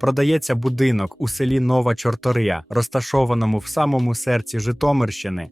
продається будинок у селі Нова Чортория, розташованому в самому серці Житомирщини.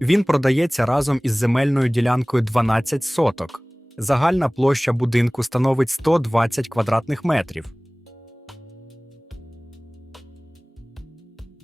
Він продається разом із земельною ділянкою 12 соток. Загальна площа будинку становить 120 квадратних метрів.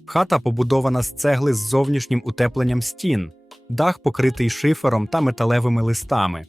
Хата побудована з цегли з зовнішнім утепленням стін, дах покритий шифером та металевими листами.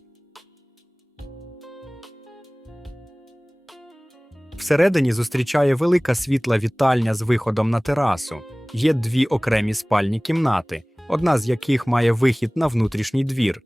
Всередині зустрічає велика світла вітальня з виходом на терасу. Є дві окремі спальні кімнати, одна з яких має вихід на внутрішній двір.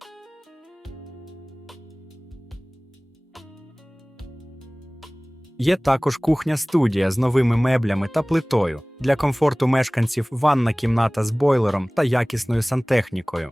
Є також кухня-студія з новими меблями та плитою. Для комфорту мешканців ванна кімната з бойлером та якісною сантехнікою.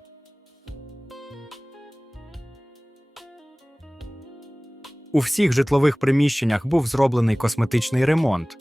У всіх житлових приміщеннях був зроблений косметичний ремонт.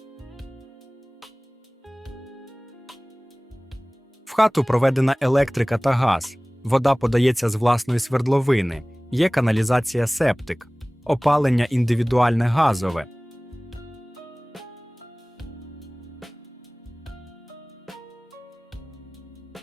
В хату проведена електрика та газ. Вода подається з власної свердловини. Є каналізація септик, опалення індивідуальне газове.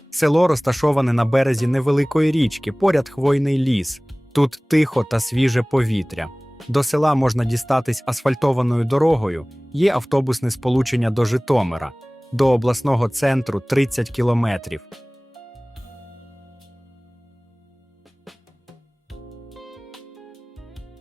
Село розташоване на березі невеликої річки, поряд хвойний ліс. Тут тихо та свіже повітря. До села можна дістатись асфальтованою дорогою, є автобусне сполучення до Житомира, до обласного центру 30 кілометрів.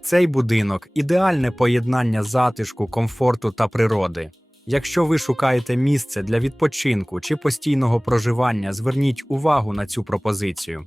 Цей будинок ідеальне поєднання затишку, комфорту та природи. Якщо ви шукаєте місце для відпочинку чи постійного проживання, зверніть увагу на цю пропозицію.